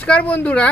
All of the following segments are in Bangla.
নমস্কার বন্ধুরা,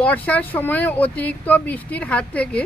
বর্ষার সময়ে অতিরিক্ত বৃষ্টির হাত থেকে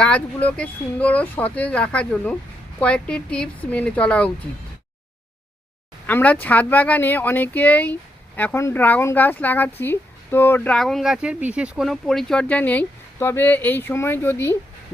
গাছগুলোকে সুন্দর ও সতেজ রাখার জন্য কয়েকটি টিপস মেনে চলা উচিত। আমরা ছাদ বাগানে অনেকেই এখন ড্রাগন গাছ লাগাচ্ছি, তো ড্রাগন গাছের বিশেষ কোনো পরিচর্যা নেই। তবে এই সময় যদি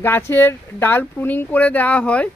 গাছের ডাল প্রুনিং করে দেওয়া হয়,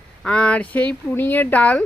আর সেই প্রুনিংয়ের ডাল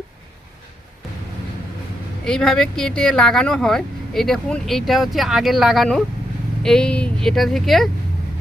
এইভাবে কেটে লাগানো হয়, এই দেখুন, এইটা হচ্ছে আগের লাগানো এই এটা থেকে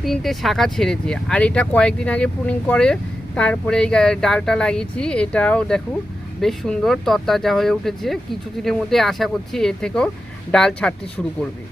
তিনটে শাখা ছেড়েছে। আর এটা কয়েকদিন আগে পুনিং করে, তারপরে এই ডালটা লাগিয়েছি। এটাও দেখুন বেশ সুন্দর, তরতাজা হয়ে উঠেছে। কিছুদিনের মধ্যে আশা করছি এর থেকেও ডাল ছাড়তে শুরু করবে।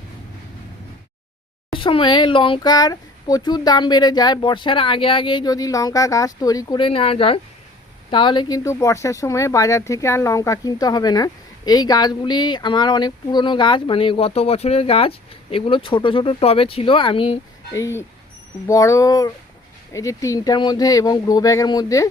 সময়ে লঙ্কার প্রচুর দাম বেড়ে যায়। বর্ষার আগে আগে যদি লঙ্কা গাছ তৈরি করে নেওয়া যায়, তাহলে কিন্তু বর্ষার সময় বাজার থেকে আর লঙ্কা কিনতে হবে না। এই গাছগুলি আমার অনেক পুরনো গাছ মানে গত বছরের গাছ। এগুলো ছোট ছোট টবে ছিল। আমি এই বড় এই যে তিনটার মধ্যে এবং গ্রো ব্যাগের মধ্যে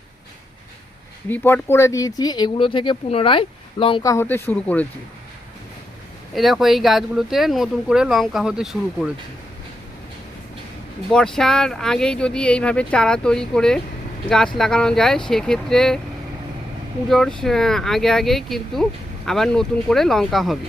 রিপোর্ট করে দিয়েছি। এগুলো থেকে পুনরায় লঙ্কা হতে শুরু করেছি। দেখো, এই গাছগুলোতে নতুন করে লঙ্কা হতে শুরু করেছি। বর্ষার আগেই যদি এইভাবে চারা তৈরি করে গাছ লাগানো যায়, সেক্ষেত্রে পুজোর আগে আগেই কিন্তু আবার নতুন করে লঙ্কা হবে।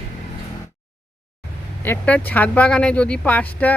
একটা ছাদ বাগানে যদি পাঁচটা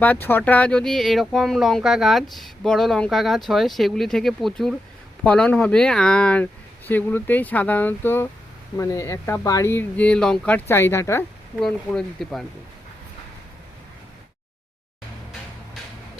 বা ছটা যদি এরকম লঙ্কা গাছ, বড় লঙ্কা গাছ হয়, সেগুলি থেকে প্রচুর ফলন হবে। আর সেগুলোতেই সাধারণত মানে একটা বাড়ির যে লঙ্কার চাহিদাটা পূরণ করে দিতে পারবে।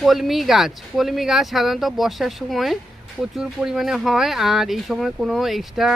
কলমি গাছ কলমি গাছ সাধারণত বর্ষার সময় প্রচুর পরিমাণে হয় আর এই সময় কোনো এক্সট্রা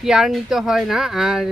কেয়ার নিতে হয় না। আর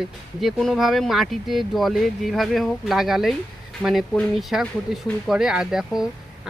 যে কোনোভাবে মাটিতে, জলে যেভাবে হোক লাগালেই মানে কলমি শাক হতে শুরু করে। আর দেখো,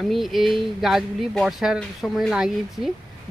আমি এই গাছগুলি বর্ষার সময় লাগিয়েছি।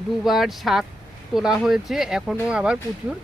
দুবার শাক তোলা হয়েছে, এখনও আবার প্রচুর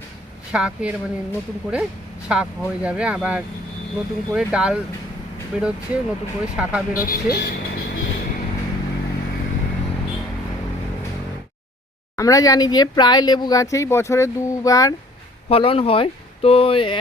শাকের মানে নতুন করে শাক হয়ে যাবে। আবার নতুন করে ডাল বেরোচ্ছে, নতুন করে শাখা বেরোচ্ছে। আমরা জানি যে প্রায় লেবু গাছেই বছরে দুবার ফলন হয়। তো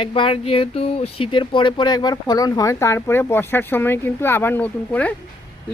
একবার যেহেতু শীতের পরে পরে একবার ফলন হয়, তারপরে বর্ষার সময় কিন্তু আবার নতুন করে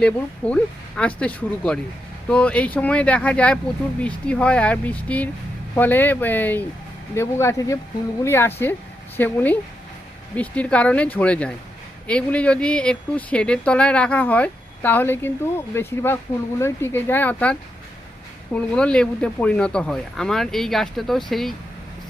লেবুর ফুল আসতে শুরু করে। তো এই সময়ে দেখা যায় প্রচুর বৃষ্টি হয় আর বৃষ্টির ফলে লেবু গাছে যে ফুলগুলি আসে, সেগুলি বৃষ্টির কারণে ঝরে যায়। এগুলি যদি একটু শেডের তলায় রাখা হয়, তাহলে কিন্তু বেশিরভাগ ফুলগুলোই টিকে যায়, অর্থাৎ ফুলগুলো লেবুতে পরিণত হয়। আমার এই গাছটা তো সেই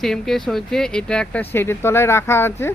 সেম কেস হয়েছে, এটা একটা শেডের তলায় রাখা আছে।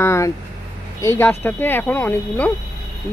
আর এই গাছটাতে এখন অনেকগুলো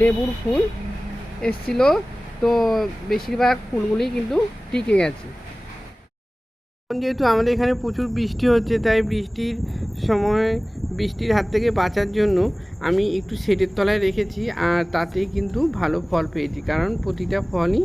লেবুর ফুল এসছিল, তো বেশিরভাগ ফুলগুলি কিন্তু টিকে গেছে। এখন যেহেতু আমাদের এখানে প্রচুর বৃষ্টি হচ্ছে, তাই বৃষ্টির সময়, বৃষ্টির হাত থেকে বাঁচার জন্য আমি একটু শেডের তলায় রেখেছি, আর তাতে কিন্তু ভালো ফল পেয়েছি, কারণ প্রতিটা ফলই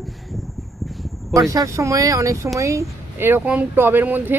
বর্ষার সময়ে অনেক সময়ই এরকম টবের মধ্যে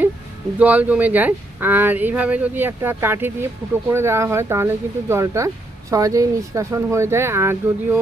জল জমে যায়। আর এইভাবে যদি একটা কাঠি দিয়ে ফুটো করে দেওয়া হয়, তাহলে কিন্তু জলটা সহজেই নিষ্কাশন হয়ে যায়। আর যদিও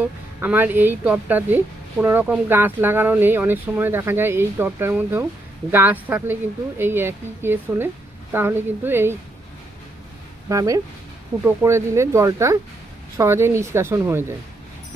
আমার এই টবটাতে কোনো রকম গাছ লাগানো নেই, অনেক সময় দেখা যায় এই টবটার মধ্যেও গাছ থাকলে কিন্তু এই একই কেস হলে তাহলে কিন্তু এইভাবে ফুটো করে দিলে জলটা সহজেই নিষ্কাশন হয়ে যায়।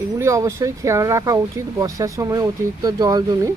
এগুলি অবশ্যই খেয়াল রাখা উচিত। বর্ষার সময় অতিরিক্ত জল জমে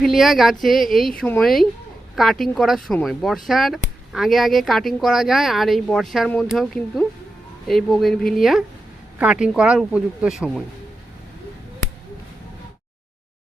ফিলিয়া গাছে এই সময়েই কাটিং করার সময়। বর্ষার আগে আগে কাটিং করা যায় আর এই বর্ষার মধ্যেও কিন্তু এই ভিলিয়া কাটিং করার উপযুক্ত সময়।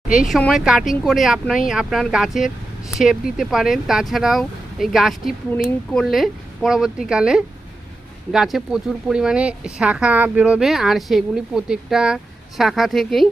এই সময় কাটিং করে আপনি আপনার গাছের শেপ দিতে পারেন। তাছাড়াও এই গাছটি প্রুনিং করলে পরবর্তীকালে গাছে প্রচুর পরিমাণে শাখা বেরোবে আর সেগুলি প্রত্যেকটা শাখা থেকেই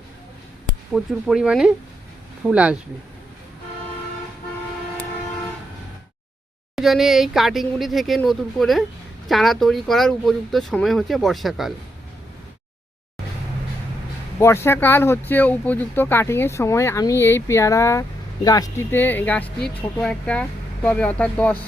প্রচুর পরিমাণে ফুল আসবে। এই কাটিংগুলি থেকে নতুন করে চারা তৈরি করার উপযুক্ত সময় হচ্ছে বর্ষাকাল। বর্ষাকাল হচ্ছে উপযুক্ত কাটিংয়ের সময়। আমি এই পেয়ারা গাছটিতে, গাছটি ছোট একটা টবে অর্থাৎ দশ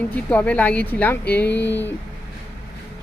ইঞ্চি টবে লাগিয়েছিলাম। এই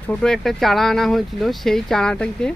ছোট একটা চারা আনা হয়েছিল, সেই চারাটাকে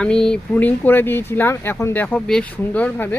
আমি প্রুনিং করে দিয়েছিলাম। এখন দেখো বেশ সুন্দরভাবে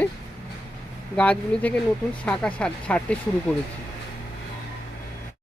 গাছগুলি থেকে নতুন শাখা ছাড়তে শুরু করেছি।